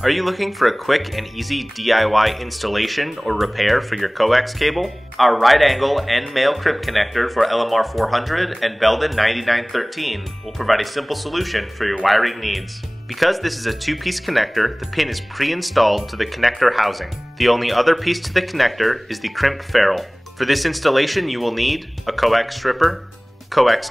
Are you looking for a quick and easy DIY installation or repair for your coax cable? Our right angle N male crimp connector for LMR 400 and Belden 9913 will provide a simple solution for your wiring needs. Because this is a two-piece connector, the pin is pre-installed to the connector housing. The only other piece to the connector is the crimp ferrule. For this installation you will need a coax stripper, coax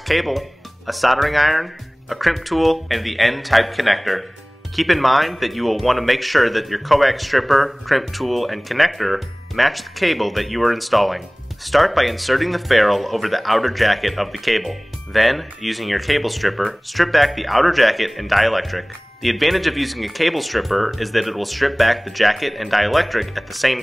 cable, a soldering iron, a crimp tool, and the N-type connector. Keep in mind that you will want to make sure that your coax stripper, crimp tool, and connector match the cable that you are installing. Start by inserting the ferrule over the outer jacket of the cable. Then, using your cable stripper, strip back the outer jacket and dielectric. The advantage of using a cable stripper is that it will strip back the jacket and dielectric at the same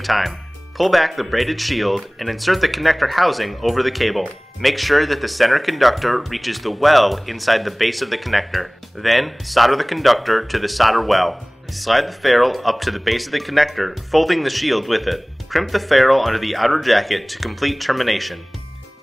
time. Pull back the braided shield and insert the connector housing over the cable. Make sure that the center conductor reaches the well inside the base of the connector. Then solder the conductor to the solder well. Slide the ferrule up to the base of the connector, folding the shield with it. Crimp the ferrule under the outer jacket to complete termination.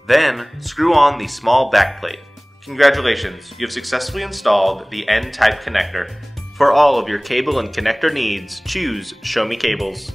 Then screw on the small backplate. Congratulations, you have successfully installed the N-type connector. For all of your cable and connector needs, choose Show Me Cables.